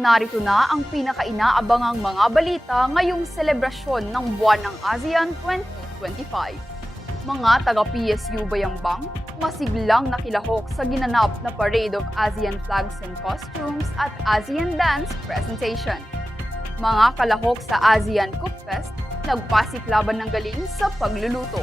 narito na ang pinakainaabangang mga balita ngayong selebrasyon ng buwan ng ASEAN 2025. Mga taga-PSU Bayambang, masiglang nakilahok sa ginanap na Parade of ASEAN Flags and Costumes at ASEAN Dance Presentation. Mga kalahok sa ASEAN Cook Fest, nagpasiklaban ng galing sa pagluluto.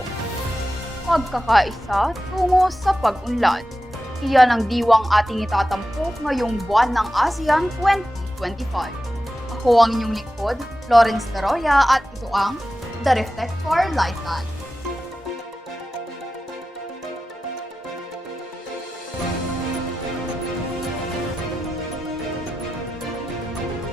Pagkakaisa tungo sa pag-unlad. Iyan ang diwang ating itatampok ngayong buwan ng ASEAN 2025. Ako ang inyong lingkod, Florence Daroya at ito ang The Reflector Lightline.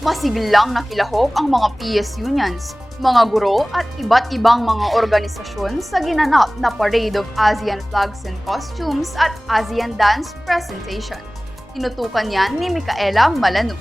Masiglang nakilahok ang mga PS unions, mga guro at iba't ibang mga organisasyon sa ginanap na Parade of ASEAN Flags and Costumes at ASEAN Dance Presentation. Tinutukan yan ni Micaela Malanu.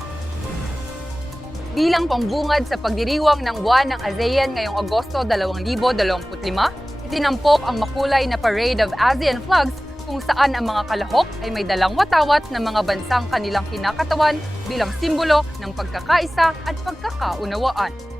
Bilang pambungad sa pagdiriwang ng buwan ng ASEAN ngayong Agosto 2025, itinampok ang makulay na Parade of ASEAN Flags kung saan ang mga kalahok ay may dalang watawat ng mga bansang kanilang kinakatawan bilang simbolo ng pagkakaisa at pagkakaunawaan.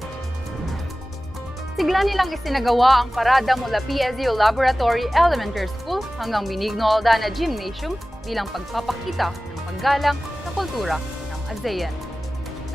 Sigla nilang isinagawa ang parada mula PSU Laboratory Elementary School hanggang Benigno Aldana Gymnasium bilang pagpapakita ng paggalang sa kultura ng ASEAN.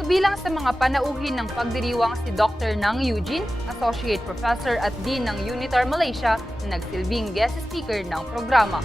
Kabilang sa mga panauhin ng pagdiriwang si Dr. Nang Eugene, Associate Professor at Dean ng Unitar Malaysia na nagsilbing guest speaker ng programa.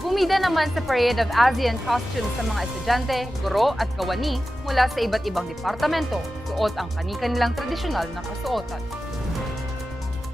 Bumida naman sa Parade of ASEAN Costumes sa mga estudyante, guro at kawani mula sa iba't ibang departamento, suot ang kani-kanilang tradisyonal na kasuotan.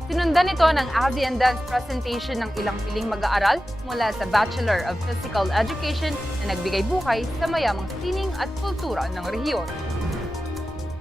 Sinundan ito ng ASEAN Dance presentation ng ilang piling mag-aaral mula sa Bachelor of Physical Education na nagbigay buhay sa mayamang sining at kultura ng rehiyon.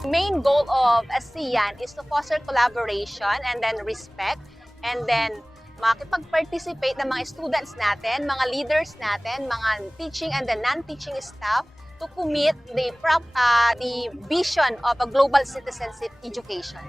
main goal of ASEAN is to foster collaboration and then respect and then makipag-participate ng mga students natin, mga leaders natin, mga teaching and the non-teaching staff to commit the, prop, uh, the vision of a global citizenship education.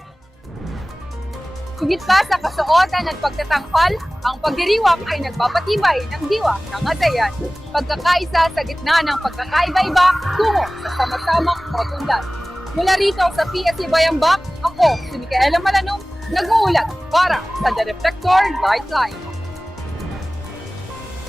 Higit pa sa kasuotan at pagtatangkal, ang pagdiriwang ay nagpapatibay ng diwa ng ASEAN. Pagkakaisa sa gitna ng pagkakaiba-iba tungo sa sama-samang pagtundan. Mula rito sa PSC Bayambak, ako si Micaela Malanong, nag-uulat para sa The Reflector Lightline.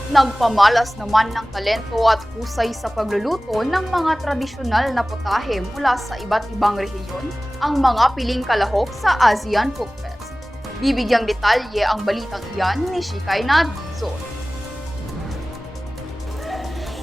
Nagpamalas naman ng talento at husay sa pagluluto ng mga tradisyonal na putahe mula sa iba't ibang rehiyon ang mga piling kalahok sa ASEAN Cook Fest. Bibigyang detalye ang balitang iyan ni Shikay Nadizon.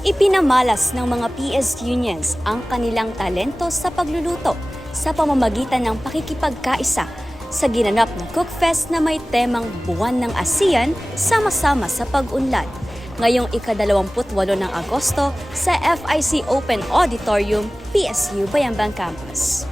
Ipinamalas ng mga PS unions ang kanilang talento sa pagluluto sa pamamagitan ng pakikipagkaisa sa ginanap na Cookfest na may temang Buwan ng ASEAN sama-sama sa pag-unlad ngayong ika-28 ng Agosto sa FIC Open Auditorium, PSU Bayambang Campus.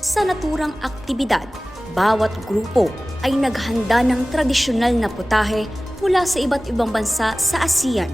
Sa naturang aktibidad, bawat grupo ay naghanda ng tradisyonal na putahe mula sa iba't ibang bansa sa ASEAN.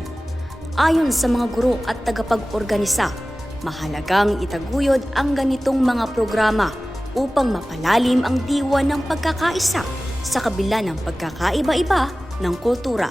Ayon sa mga guro at tagapag-organisa, mahalagang itaguyod ang ganitong mga programa upang mapalalim ang diwa ng pagkakaisa sa kabila ng pagkakaiba-iba ng kultura.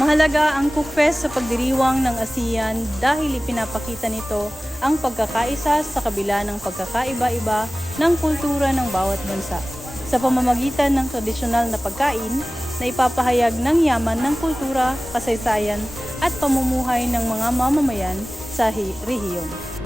Mahalaga ang Cookfest sa pagdiriwang ng ASEAN dahil ipinapakita nito ang pagkakaisa sa kabila ng pagkakaiba-iba ng kultura ng bawat bansa. Sa pamamagitan ng tradisyonal na pagkain na ipapahayag ng yaman ng kultura, kasaysayan at pamumuhay ng mga mamamayan sa hi- rehiyon.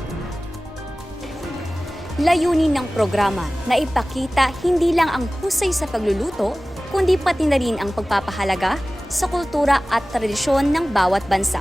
Layunin ng programa na ipakita hindi lang ang husay sa pagluluto, kundi pati na rin ang pagpapahalaga sa kultura at tradisyon ng bawat bansa.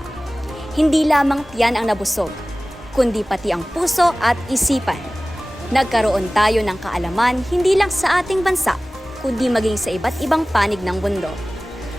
Hindi lamang tiyan ang nabusog, kundi pati ang puso at isipan. Nagkaroon tayo ng kaalaman hindi lang sa ating bansa, kundi maging sa iba't ibang panig ng mundo.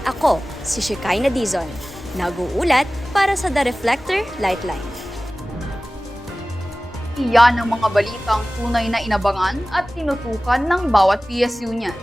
Ako, si Shikay Nadizon, nag-uulat para sa The Reflector Lightline. Iyan ang mga balitang tunay na inabangan at tinutukan ng bawat PSU niyan.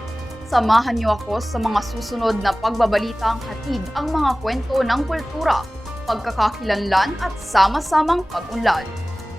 Samahan niyo ako sa mga susunod na pagbabalitang hatid ang mga kwento ng kultura, pagkakakilanlan at sama-samang pag-unlad.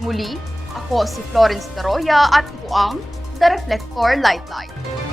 Muli, ako si Florence Daroya at ito ang The Reflector Lightline.